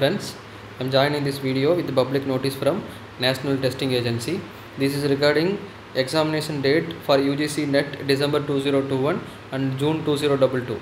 Friends, I am joining this video with the public notice from National Testing Agency. This is regarding examination date for UGC NET December 2021 and June 2022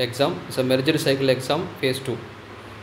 exam. It's a merger cycle exam phase 2.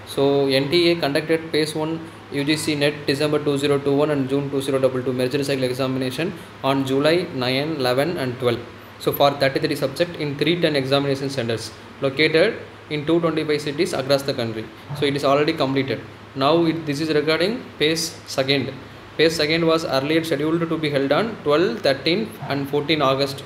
So NTA conducted phase 1 UGC NET December 2021 and June 2022 merger cycle examination on July 9, 11 and 12. So for 33 subject in 310 examination centers located in 225 cities across the country. So it is already completed. Now it, this is regarding phase second. Phase second was earlier scheduled to be held on 12, 13 and 14 August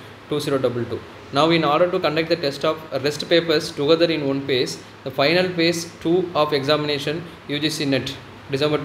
2022. Now in order to conduct the test of rest papers together in one phase, the final phase 2 of examination UGC NET December 2,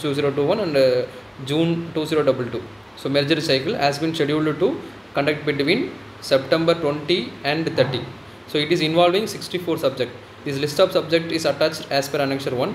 2021 and uh, June 2022. So merger cycle has been scheduled to conduct between September 20 and 30. So it is involving 64 subject. This list of subject is attached as per annexure 1.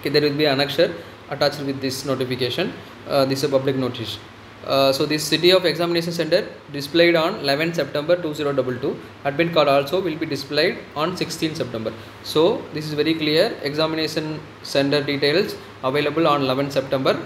Okay, there will be annexure attached with this notification. Uh, this is a public notice. Uh, so this city of examination center displayed on 11 September 2022. Admit card also will be displayed on 16 September. So this is very clear. Examination center details available on 11 September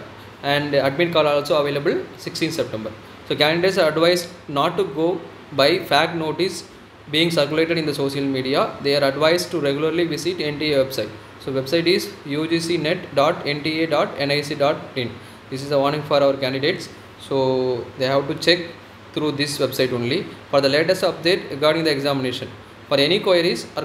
and admit card also available 16 September. So candidates are advised not to go by fact notice being circulated in the social media. They are advised to regularly visit NTA website. So website is ugcnet.nta.nic.in. This is a warning for our candidates. So they have to check through this website only for the latest update regarding the examination. For any queries or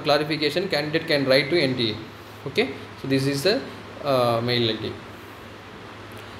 clarification, candidate can write to NTA. Okay. So this is the uh, mail ID.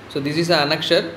So this is an annexure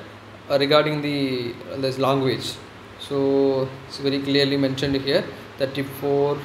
uh, regarding the uh, this language. So it's very clearly mentioned here 34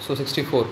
so 64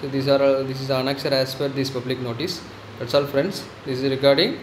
so these are uh, this is annexure as per this public notice. That's all friends. This is regarding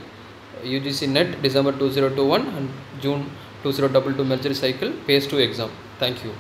UGC NET December 2021 and June 2022 merger cycle phase 2 exam. Thank you